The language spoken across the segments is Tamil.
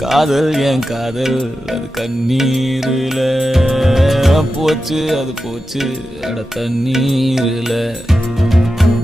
காதல் என் காதல் அது கண்ணீரில். போச்சு அது போச்சு அட தண்ணீரில்.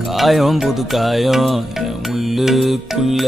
காயம் புது காயம் என் உள்ளுக்குள்ள.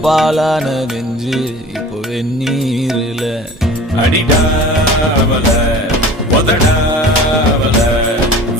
பாலான நெஞ்சு இப்போ வெந்நீரில். அடிடாவல உதடாவல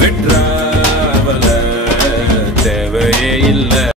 விட்றாவல தேவையே இல்லை.